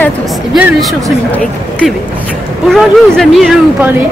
à tous et bienvenue sur Semic TV. Aujourd'hui les amis, je vais vous parler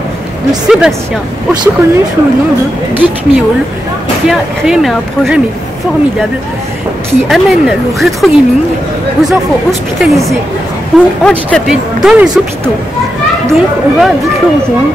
de Sébastien, aussi connu sous le nom de Geek Me qui a créé mais, un projet mais formidable qui amène le rétro gaming aux enfants hospitalisés ou handicapés dans les hôpitaux. Donc on va vite le rejoindre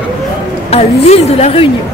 à l'île de la Réunion.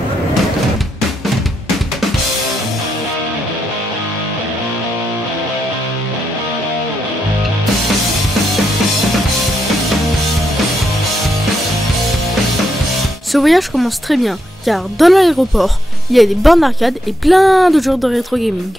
Ce voyage commence très bien, car dans l'aéroport, il y a des bornes d'arcade et plein de jours de rétro gaming.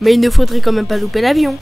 Mais il ne faudrait quand même pas louper l'avion.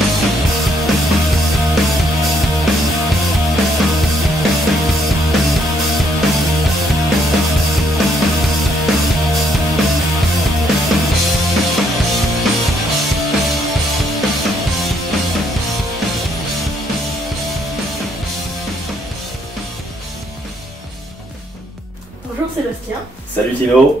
Salut Tino.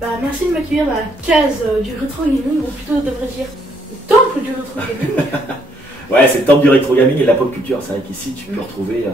Bah, merci de m'accueillir dans la case euh, du rétro gaming, ou plutôt devrait dire le temple du rétro gaming. ouais, c'est le temple du rétro gaming et de la pop culture. C'est vrai qu'ici tu peux retrouver. euh,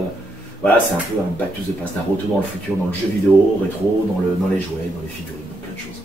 voilà, c'est un peu un back to the past, un retour dans le futur, dans le jeu vidéo, rétro, dans, le, dans les jouets, dans les figurines, dans plein de choses.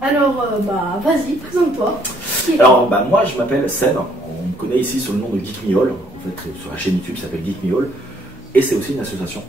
Alors, euh, bah, vas-y, présente-toi. Alors, bah, moi je m'appelle Seb. On me connaît ici sous le nom de Geek Me All. En fait, sur la chaîne YouTube, ça s'appelle Geek Me All. Et c'est aussi une association.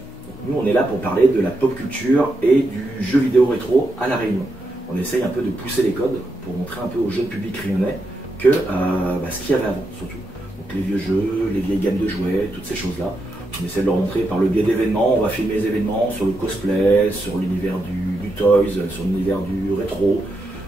Nous, on est là pour parler de la pop culture et du jeu vidéo rétro à La Réunion. On essaye un peu de pousser les codes pour montrer un peu au jeune public réunionnais que euh, bah, ce qu'il y avait avant, surtout. Donc les vieux jeux, les vieilles gammes de jouets, toutes ces choses-là. On essaie de leur montrer par le biais d'événements. On va filmer les événements sur le cosplay, sur l'univers du, toys, sur l'univers du rétro.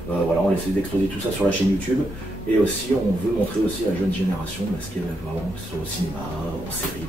Euh, voilà, on essaie d'exposer tout ça sur la chaîne YouTube. Et aussi, on veut montrer aussi à la jeune génération bah, ce qu'il y avait avant sur le cinéma, en série.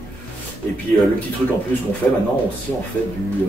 Et puis euh, le petit truc en plus qu'on fait maintenant aussi, on fait du, euh,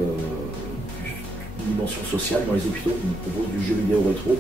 du- une dimension sociale dans les hôpitaux. On propose du jeu vidéo rétro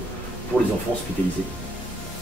pour les enfants hospitalisés.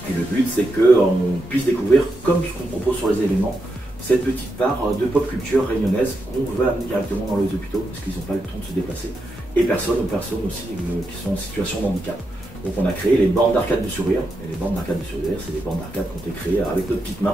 Et le but, c'est qu'on puisse découvrir, comme ce qu'on propose sur les événements, cette petite part euh, de pop culture réunionnaise qu'on veut amener directement dans les hôpitaux parce qu'ils n'ont pas le temps de se déplacer. Et personnes, aux personnes aussi euh, qui sont en situation de handicap. Donc on a créé les bandes d'arcade du sourire. Et les bandes d'arcade du sourire, c'est des bandes d'arcade ont été créées avec notre petite main.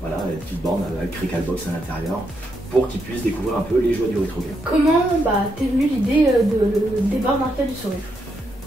Voilà, les petites bandes avec Recalbox à l'intérieur pour qu'ils puissent découvrir un peu les joies du rétro game. Comment bah, t'es venu l'idée euh, de, bornes d'arcade du sourire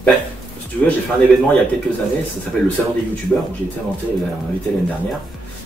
Ben, si tu veux, j'ai fait un événement il y a quelques années, ça s'appelle le Salon des Youtubeurs, où j'ai été inventé- euh, invité l'année dernière.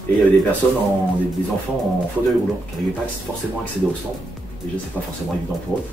Et il y avait des personnes, en, des, des enfants en fauteuil roulant, qui n'arrivaient pas forcément à accéder au stand. Déjà, c'est pas forcément évident pour eux.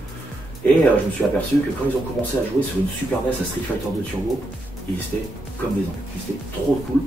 Et euh, je me suis aperçu que quand ils ont commencé à jouer sur une Super NES à Street Fighter 2 Turbo, ils étaient comme des enfants. Ils étaient trop cool.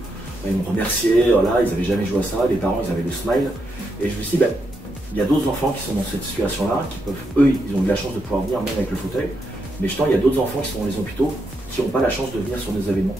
Ils m'ont remercié, voilà, ils n'avaient jamais joué à ça, les parents, ils avaient le smile. Et je me suis dit, ben, il y a d'autres enfants qui sont dans cette situation-là, qui peuvent, eux, ils ont eu la chance de pouvoir venir même avec le fauteuil. Mais justement, il y a d'autres enfants qui sont dans les hôpitaux qui n'ont pas la chance de venir sur des événements.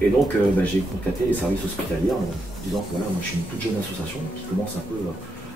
Et donc, euh, bah, j'ai contacté les services hospitaliers en disant que voilà, moi je suis une toute jeune association qui commence un peu euh,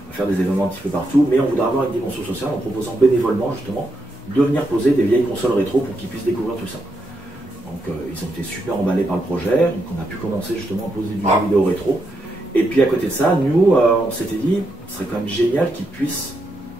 à faire des événements un petit peu partout, mais on voudrait avoir une dimension sociale en proposant bénévolement justement de venir poser des vieilles consoles rétro pour qu'ils puissent découvrir tout ça. Donc euh, ils ont été super emballés par le projet, donc on a pu commencer justement à poser du jeu vidéo rétro. Et puis à côté de ça, nous, euh, on s'était dit, ce serait quand même génial qu'ils puissent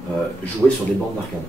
euh, jouer sur des bandes d'arcade.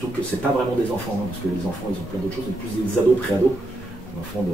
Sauf que c'est pas vraiment des enfants, hein, parce que les enfants, ils ont plein d'autres choses, c'est plus des ados, pré-ados, des enfants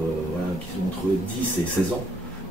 qui sont entre 10 et 16 ans.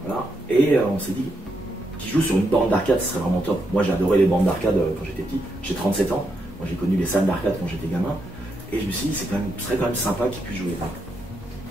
Voilà. Et on s'est dit, qu'ils jouent sur une bande d'arcade, ce serait vraiment top. Moi, j'ai adoré les bandes d'arcade quand j'étais petit, j'ai 37 ans. Moi, j'ai connu les salles d'arcade quand j'étais gamin. Et je me suis dit, c'est quand même, ce serait quand même sympa qu'ils puissent jouer.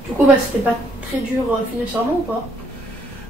Du coup, bah, c'était pas très dur euh, financièrement ou pas?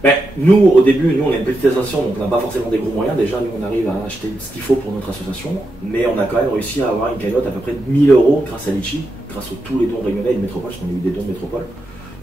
Ben, nous, au début, nous, on est une petite association, donc on n'a pas forcément des gros moyens. Déjà, nous, on arrive à acheter ce qu'il faut pour notre association, mais on a quand même réussi à avoir une cagnotte à peu près de 1000 euros grâce à Litchi, grâce à tous les dons régionaux de métropole, parce qu'on a eu des dons de métropole.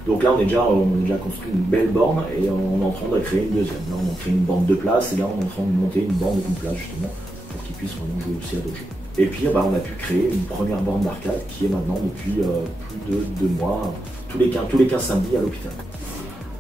Donc là, on, est déjà, on a déjà construit une belle borne et on est en train de créer une deuxième. Là, on a créé une borne de place et là, on est en train de monter une borne de place, justement, pour qu'ils puissent vraiment jouer aussi à d'autres jeux. Et puis, bah, on a pu créer une première borne d'arcade qui est maintenant depuis euh, plus de deux mois, tous les 15, tous les 15 samedis à l'hôpital.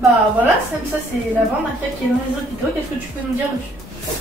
Bah voilà, ça, c'est la borne d'arcade qui est dans les hôpitaux. Qu'est-ce que tu peux nous dire dessus?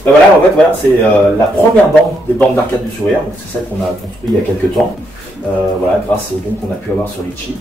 Bah voilà, en fait, voilà, c'est euh, la première borne des bornes d'arcade du sourire. C'est celle qu'on a construite il y a quelques temps. Euh, voilà, grâce au don qu'on a pu avoir sur Litchi.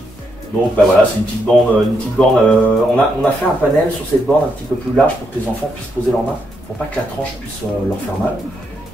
Donc bah voilà, c'est une petite borne, une petite borne. on, a, on a fait un panel sur cette borne un petit peu plus large pour que les enfants puissent poser leurs mains, pour pas que la tranche puisse leur faire mal.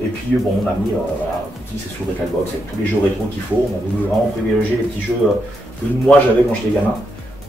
Et puis bon, on a mis, euh, voilà, c'est sur Recalbox, avec tous les jeux rétro qu'il faut. On a voulu vraiment privilégier les petits jeux euh, que moi j'avais quand j'étais gamin.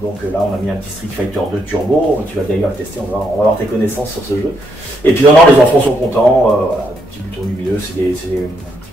Donc euh, là, on a mis un petit Street Fighter 2 Turbo. Tu vas d'ailleurs le tester, on va, on va avoir tes connaissances sur ce jeu. Et puis non, non, les enfants sont contents. voilà, petit bouton lumineux, c'est des,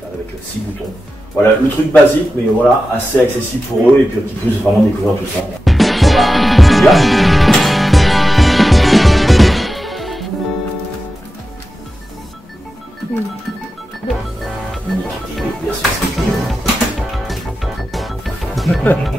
avec 6 boutons. Voilà, le truc basique, mais voilà, assez accessible pour eux et puis qu'ils puissent vraiment découvrir tout ça.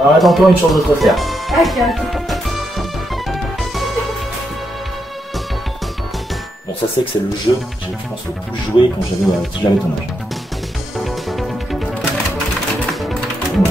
Alors attends encore une chose de te faire. Bon, ça c'est que c'est le jeu, je pense, le plus joué quand j'avais ton âge.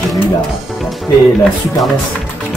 J'avais eu la, la, Super NES,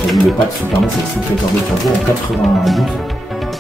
j'avais eu le pack Super NES avec Street Fighter 2 Turbo en 92.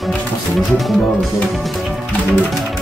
je pense que c'est le jeu de combat auquel j'ai joué.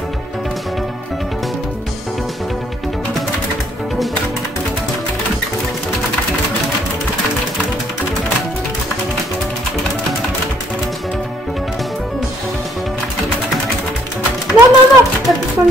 Oh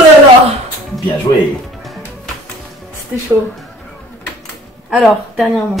là là Bien joué C'était chaud. Alors, dernièrement.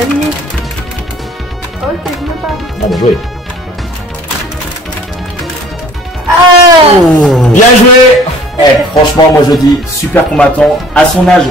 Ok, je me parle. Ah, bien joué. Ah oh. Bien joué eh, Franchement, moi je dis, super combattant. À son âge,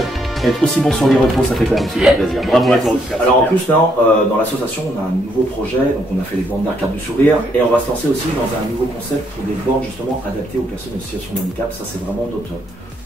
être aussi bon sur les repos, ça fait quand même super plaisir. Bravo à toi. Alors en plus, non, euh, dans l'association, on a un nouveau projet. Donc on a fait les bandes d'arcade du sourire. Et on va se lancer aussi dans un nouveau concept pour des bornes justement adaptées aux personnes en situation de handicap. Ça, c'est vraiment notre,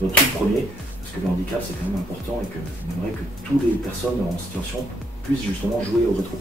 notre truc premier que le handicap c'est quand même important et que j'aimerais que toutes les personnes en situation puissent justement jouer au rétro.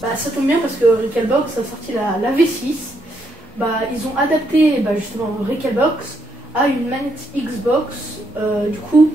Bah, ça tombe bien parce que Recalbox a sorti la, la V6. Bah, ils ont adapté bah, justement Recalbox à une manette Xbox. Euh, du coup,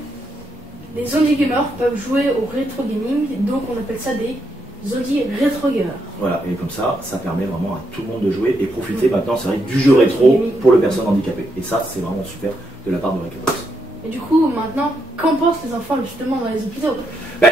les zombie gamers peuvent jouer au rétro gaming, donc on appelle ça des zombie rétro gamers. Voilà, et comme ça, ça permet vraiment à tout le monde de jouer et profiter mm. maintenant, c'est vrai, du jeu rétro pour les personnes handicapées. Et ça, c'est vraiment super de la part de Recalbox. Et du coup, maintenant, qu'en pensent les enfants justement dans les hôpitaux? Ben,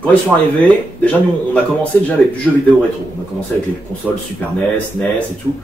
Quand ils sont arrivés, déjà nous, on a commencé déjà avec du jeu vidéo rétro. On a commencé avec les consoles Super NES, NES et tout.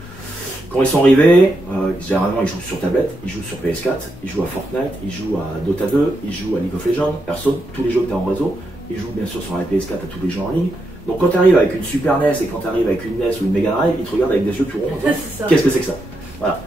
Quand ils sont arrivés, euh, généralement ils jouent sur tablette, ils jouent sur PS4, ils jouent à Fortnite, ils jouent à Dota 2, ils jouent à League of Legends, personne, tous les jeux que tu as en réseau, ils jouent bien sûr sur la PS4 à tous les jeux en ligne. Donc quand tu arrives avec une Super NES et quand tu arrives avec une NES ou une Mega Drive, ils te regardent avec des yeux tout ronds. Qu'est-ce que c'est que ça? Voilà.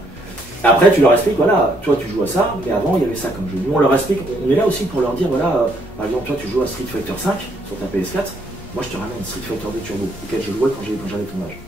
Après, tu leur expliques, voilà, toi tu joues à ça, mais avant il y avait ça comme jeu. Nous on leur explique, on est là aussi pour leur dire, voilà, par exemple, toi tu joues à Street Fighter 5 sur ta PS4, moi je te ramène Street Fighter 2 Turbo, auquel je jouais quand j'avais ton âge.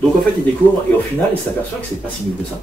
Donc en fait, il découvre et au final, il s'aperçoit que c'est pas si nul que ça.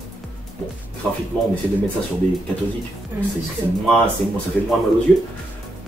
Bon, graphiquement, on essaie de mettre ça sur des cathodiques, Mmh, c'est moins, moins, ça fait moins mal aux yeux.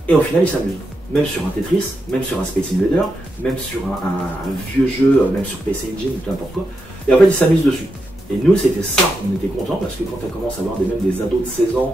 Et au final, il s'amuse. Même sur un Tetris, même sur un Space Invader, même sur un, un- un vieux jeu, même sur PC Engine, ou n'importe quoi. Et en fait, il s'amuse dessus. Et nous, c'était ça, on était contents parce que quand on commence à voir des, même des ados de 16 ans,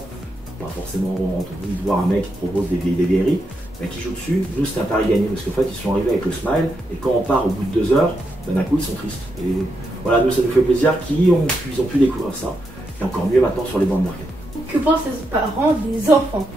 pas forcément envie de voir un mec qui propose des, des bah, qui joue dessus, nous c'était un pari gagné parce qu'en fait ils sont arrivés avec le smile et quand on part au bout de deux heures, ben, d'un coup ils sont tristes. Et voilà, nous ça nous fait plaisir qu'ils ont, pu- ils ont pu découvrir ça. Et encore mieux maintenant sur les bandes d'arcade. Que pensent les parents des enfants?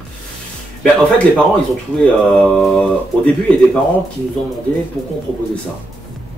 Ben, en fait, les parents, ils ont trouvé. euh, au début, il y a des parents qui nous ont demandé pourquoi on proposait ça.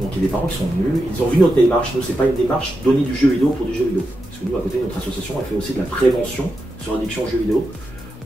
Donc, il y a des parents qui sont venus, ils ont vu notre démarche. Nous, c'est pas une démarche donner du jeu vidéo pour du jeu vidéo. Parce que nous, à côté, notre association, elle fait aussi de la prévention sur l'addiction aux jeux vidéo.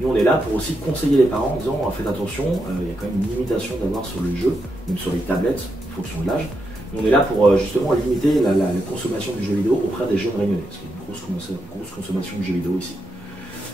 Nous, on est là pour aussi conseiller les parents en disant faites attention, euh, il y a quand même une limitation d'avoir sur le jeu, même sur les tablettes, en fonction de l'âge. On est là pour euh, justement limiter la, consommation du jeu vidéo auprès des jeunes réunionnais. Parce qu'il y a une grosse, consom- grosse consommation de jeux vidéo ici.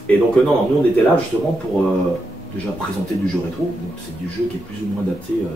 Et donc, euh, non, non, nous, on était là justement pour euh, déjà présenter du jeu rétro. Donc, c'est du jeu qui est plus ou moins adapté euh, euh,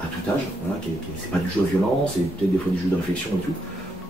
à tout âge. Voilà, c'est pas du jeu violent, c'est peut-être des fois du jeu de réflexion et tout.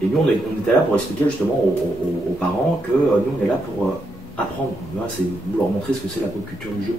Et nous, on, est- était là pour expliquer justement aux, parents que euh, nous, on est là pour euh, apprendre. Voilà, c'est leur montrer ce que c'est la pop culture du jeu,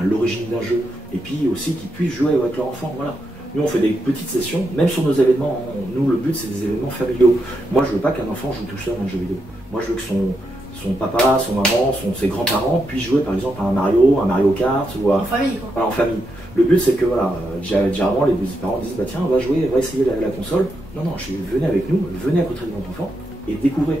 l'origine d'un jeu, et puis aussi qu'ils puissent jouer avec leur enfant. Voilà. Nous, on fait des petites sessions, même sur nos événements. nous, le but, c'est des événements familiaux. Moi, je veux pas qu'un enfant joue tout seul à un jeu vidéo. Moi, je veux que son, son papa, son maman, son, ses grands-parents puissent jouer, par exemple, à un Mario, un Mario Kart ou à, En famille, quoi. voilà, en famille. Le but, c'est que voilà, euh, gé- généralement, les parents disent bah tiens, on va jouer, on va essayer la, la console. Non, non, je suis- venez avec nous, venez à côté de votre enfant et découvrez.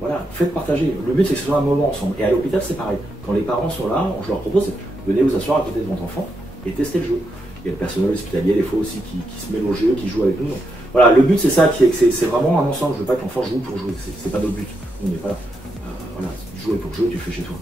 Voilà, faites partager. Le but, c'est que ce soit un moment ensemble. Et à l'hôpital, c'est pareil. Quand les parents sont là, je leur propose venez vous asseoir à côté de votre enfant et testez le jeu. Il y a le personnel hospitalier, des fois aussi, qui, qui se met au jeu, qui joue avec nous. Donc, voilà, le but, c'est ça, c'est vraiment un ensemble. Je veux pas que l'enfant joue pour jouer. C'est pas notre but. On n'est pas là. Euh, voilà, jouer pour jouer, tu le fais chez toi.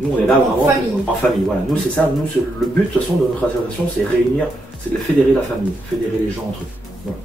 Nous, on est là En vraiment famille. en famille. Voilà, nous, c'est ça. Nous, le but, de toute façon, de notre association, c'est réunir, c'est de fédérer la famille, fédérer les gens entre eux. Voilà.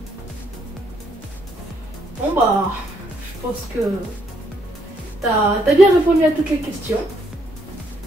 Bon bah, je pense que t'as as bien répondu à toutes les questions.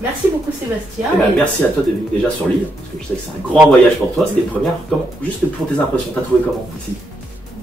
Merci beaucoup Sébastien. Eh ben, et- merci à toi d'être venu déjà sur l'île, parce que je sais que c'est un grand voyage pour toi. C'était une première. Comment Juste pour tes impressions, t'as trouvé comment ici?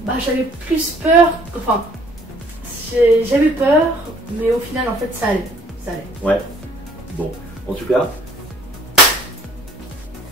Bah j'avais plus peur, enfin j'avais peur, mais au final en fait ça allait, ça allait. Ouais. Bon, en tout cas,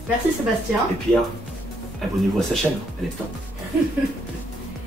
Merci Sébastien. et hein, abonnez-vous à sa chaîne, elle est top.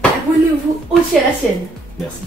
Abonnez-vous aussi à la sienne. Merci.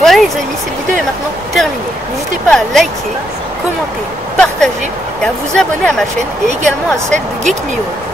Voilà les amis, cette vidéo est maintenant terminée. N'hésitez pas à liker, commenter, partager et à vous abonner à ma chaîne et également à celle de Geek All.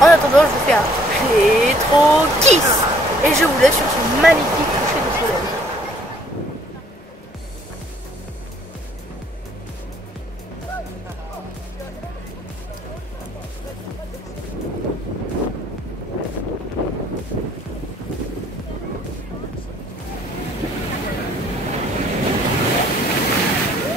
En attendant, je vous fais un rétro kiss. Et je vous laisse sur ce magnifique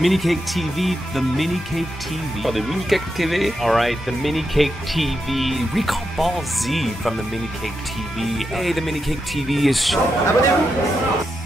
Mini Cake TV, the Mini Cake TV. Oh, the Mini Cake TV. All right, the Mini Cake TV. Recall Ball Z from the Mini Cake TV. Hey, the Mini Cake TV is. Abonnez-vous